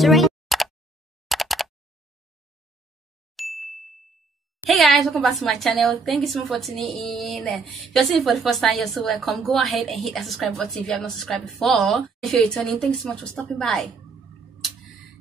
Hey guys, welcome back to my channel. Thank you so much for tuning in. If you're seeing for the first time, you're so welcome. Go ahead and hit that subscribe button if you have not subscribed before. If you're returning, thanks so much for stopping by.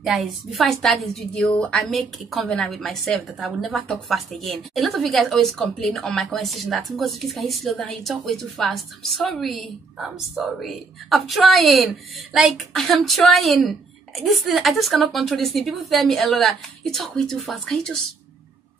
Guys, before I start this video, I make a covenant with myself that I will never talk fast again. A lot of you guys always complain on my conversation that Ngozi, please can you slow down? You talk way too fast. I'm sorry. I'm sorry. I'm trying. Like, I'm trying. This thing, I just cannot control this thing. People tell me a lot that you talk way too fast. Can you just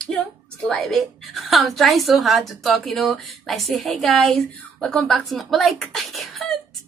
you know, slow a bit. I'm trying so hard to talk, you know, like say, hey guys, welcome back to my, but like, I can't.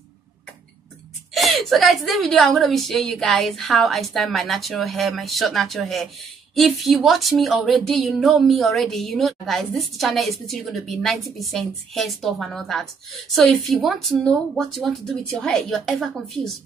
so guys, today video, I'm going to be showing you guys how I style my natural hair, my short natural hair. If you watch me already, you know me already, you know guys, this channel is literally going to be 90% hair stuff and all that. So if you want to know what you want to do with your hair, you're ever confused,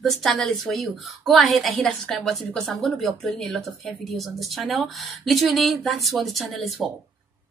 this channel is for you. Go ahead and hit that subscribe button because i'm going to be uploading a lot of hair videos on this channel. Literally that's what the channel is for.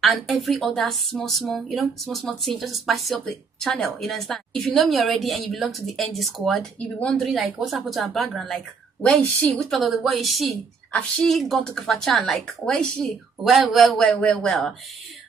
And every other small small you know small small thing just to spice up the channel you understand? If you know me already and you belong to the ng squad you'll be wondering like what's happened to our background? Like where is she? Which part of the world is she? Have she gone to Kafanchan? Like where is she? Well well well well well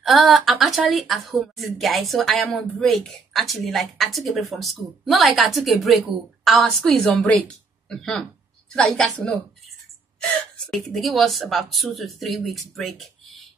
uh, I'm actually at home, guys. So I am on break. Actually, like I took a break from school. Not like I took a break. Oh, our school is on break. Mm-hmm. So that you guys will know. they give us about two to three weeks break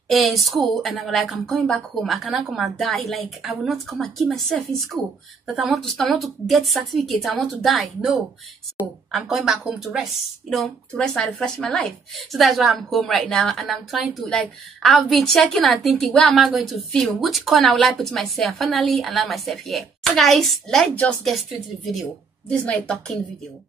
in school and I'm like, I'm coming back home. I cannot come and die. Like, I will not come and kill myself in school. That I want to, I want to get certificate. I want to die. No. So I'm coming back home to rest, you know, to rest and refresh my life. So that's why I'm home right now. And I'm trying to like, I've been checking and thinking, where am I going to film? Which corner will I put myself? Finally, I land myself here. So guys, let's just get straight to the video. This is not a talking video.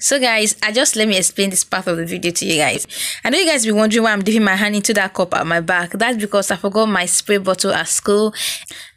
So guys, I just let me explain this part of the video to you guys. I know you guys be wondering why I'm dipping my hand into that cup at my back. That's because I forgot my spray bottle at school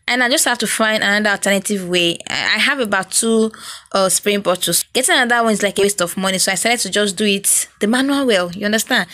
and I just have to find another alternative way. I have about two uh, spraying bottles. Getting another one is like a waste of money, so I decided to just do it the manual way. You understand?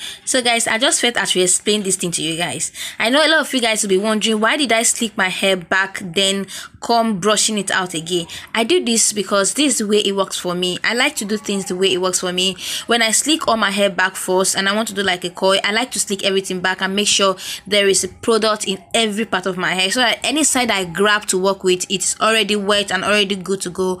So guys, I just felt I should explain this thing to you guys. I know a lot of you guys will be wondering why did I slick my hair back then come brushing it out again. I do this because this is the way it works for me. I like to do things the way it works for me. When I slick all my hair back first and I want to do like a coil, I like to slick everything back and make sure there is a product in every part of my hair so that any side I grab to work with it's already wet and already good to go.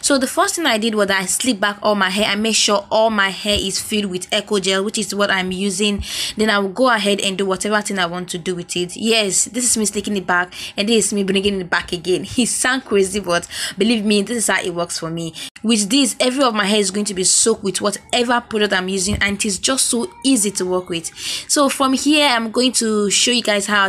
So the first thing I did was I slick back all my hair. I make sure all my hair is filled with eco gel which is what I'm using then i will go ahead and do whatever thing i want to do with it. Yes this is me sticking it back and this is me bringing it back again. He sound crazy but believe me this is how it works for me. With this every of my hair is going to be soaked with whatever product i'm using and it is just so easy to work with. So from here i'm going to show you guys how i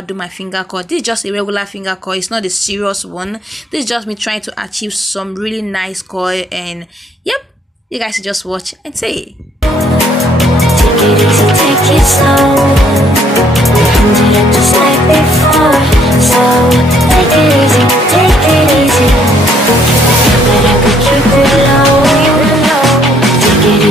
do my finger curl. This is just a regular finger curl it's not a serious one. This is just me trying to achieve some really nice coil and yep you guys should just watch and see Take it easy, take it slow. Ended up just like before. So take it easy, take it easy. But I could keep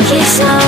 it slow.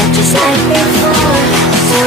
Up just like before, so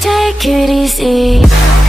take it easy.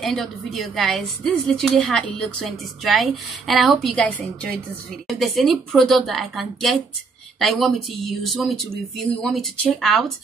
The end of the video guys. This is literally how it looks when it is dry and i hope you guys enjoyed this video. If there's any product that i can get that you want me to use want me to review you want me to check out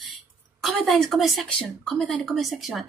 comment down in the comment section. Comment down in the comment section.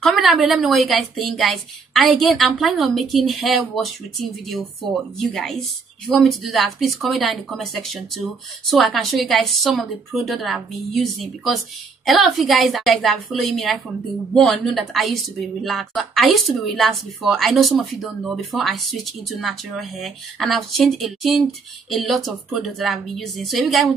Comment down below. Let me know what you guys think guys. And again i'm planning on making hair wash routine video for you guys if you want me to do that please comment down in the comment section too so i can show you guys some of the product that i've been using because a lot of you guys that that following me right from day one know that I used to be relaxed. But I used to be relaxed before. I know some of you don't know before I switched into natural hair, and I've changed a changed a lot of products that I've been using. So if you guys want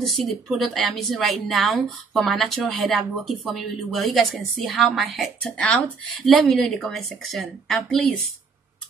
to see the product I am using right now for my natural hair that have been working for me really well, you guys can see how my hair turned out. Let me know in the comment section, and please,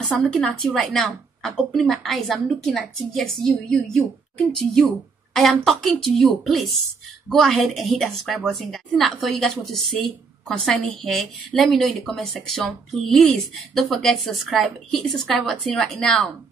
as I'm looking at you right now, I'm opening my eyes. I'm looking at you. Yes, you, you, you, looking to you. I am talking to you. Please go ahead and hit that subscribe button, guys. Anything I thought you guys want to say concerning hair, let me know in the comment section. Please don't forget to subscribe. Hit the subscribe button right now.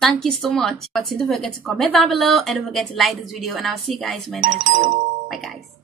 Thank you so much. But don't forget to comment down below and don't forget to like this video. And I'll see you guys in my next video. Bye, guys.